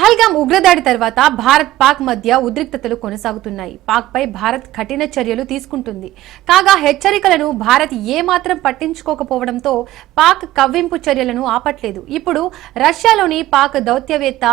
పహల్గాం ఉగ్రదాడి తర్వాత భారత్ పాక్ మధ్య ఉద్రిక్తతలు కొనసాగుతున్నాయి. పాక్పై భారత్ కఠిన చర్యలు తీసుకుంటుంది. కాగా హెచ్చరికలను భారత్ ఏమాత్రం పట్టించుకోకపోవడంతో పాక్ కవ్వింపు చర్యలను ఆపట్లేదు. ఇప్పుడు రష్యాలోని పాక్ దౌత్యవేత్త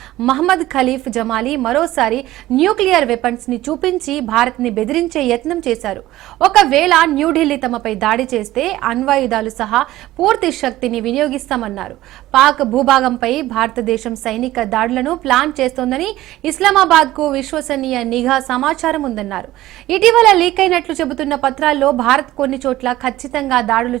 మహమ్మద్ ఖలీఫ్ జమాలీ మరోసారి న్యూక్లియర్ వెపన్స్ని చూపించి భారత్ని బెదిరించే యత్నం చేశారు. ఒకవేళ న్యూఢిల్లీ తమపై దాడి చేస్తే అణ్వాయుధాలు సహా పూర్తి శక్తిని వినియోగిస్తామన్నారు. పాక్ భూభాగంపై భారతదేశం సైనిక దాడులను ప్లాన్ చేస్తోందని ఇస్లామాబాద్కు విశ్వసనీయ నిఘా సమాచారం ఉందన్నారు. ఇటీవల లీక్ అయినట్లు చెబుతున్న పత్రాల్లో భారత్ కొన్ని చోట్ల ఖచ్చితంగా దాడులు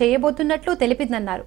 చేయబోతున్నట్లు తెలిపిందన్నారు.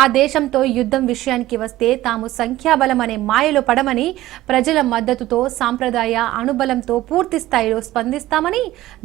ఆ దేశంతో యుద్ధం విషయానికి వస్తే తాము సంఖ్యాబలం అనే మాయలో పడమని ప్రజల మద్దతుతో సాంప్రదాయ అణుబలంతో పూర్తి స్థాయిలో స్పందిస్తామని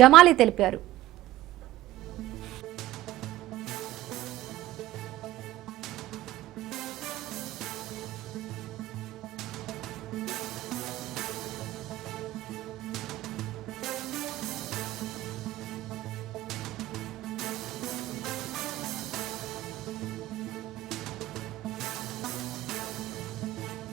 జమాలి తెలిపారు.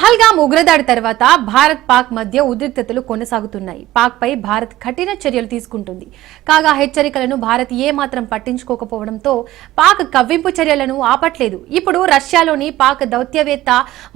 పహల్గాం ఉగ్రదాడి తర్వాత భారత్ పాక్ మధ్య ఉద్రిక్తతలు కొనసాగుతున్నాయి. పాక్ పై భారత్ కఠిన చర్యలు తీసుకుంటుంది. కాగా హెచ్చరికలను భారత్ ఏమాత్రం పట్టించుకోకపోవడంతో పాక్ కవ్వింపు చర్యలను ఆపట్లేదు. ఇప్పుడు రష్యాలోని పాక్ దౌత్యవేత్త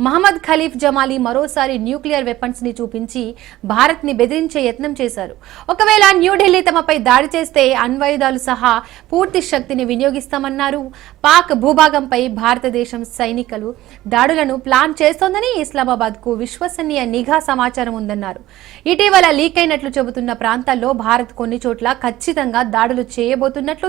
మహమ్మద్ ఖలీఫ్ జమాలీ మరోసారి న్యూక్లియర్ వెపన్స్ని చూపించి భారత్ని బెదిరించే యత్నం చేశారు. ఒకవేళ న్యూఢిల్లీ తమపై దాడి చేస్తే అణ్వాయుధాలు సహా పూర్తి శక్తిని వినియోగిస్తామన్నారు. పాక్ భూభాగంపై భారతదేశం సైనికులు దాడులను ప్లాన్ చేస్తోందని ఇస్లామాబాద్కు విశ్వసనీయ నిఘా సమాచారం ఉందన్నారు. ఇటీవల లీక్ అయినట్లు చెబుతున్న ప్రాంతాల్లో భారత్ కొన్ని చోట్ల ఖచ్చితంగా దాడులు చేయబోతున్నట్లు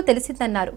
తెలిసిందన్నారు.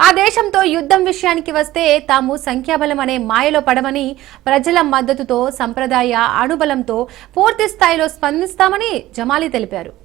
ఆ దేశంతో యుద్ధం విషయానికి వస్తే తాము సంఖ్యాబలం అనే మాయలో పడమని ప్రజల మద్దతుతో సంప్రదాయ అణుబలంతో పూర్తి స్థాయిలో స్పందిస్తామని జమాలి తెలిపారు.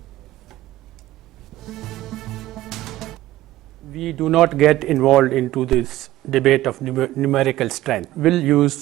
We do not get involved into this debate of numer- numerical strength. We'll use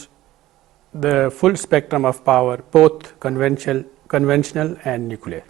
the full spectrum of power, both conventional, conventional and nuclear.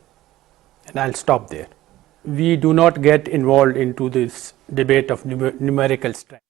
And I'll stop there. We do not get involved into this debate of numer- numerical strength.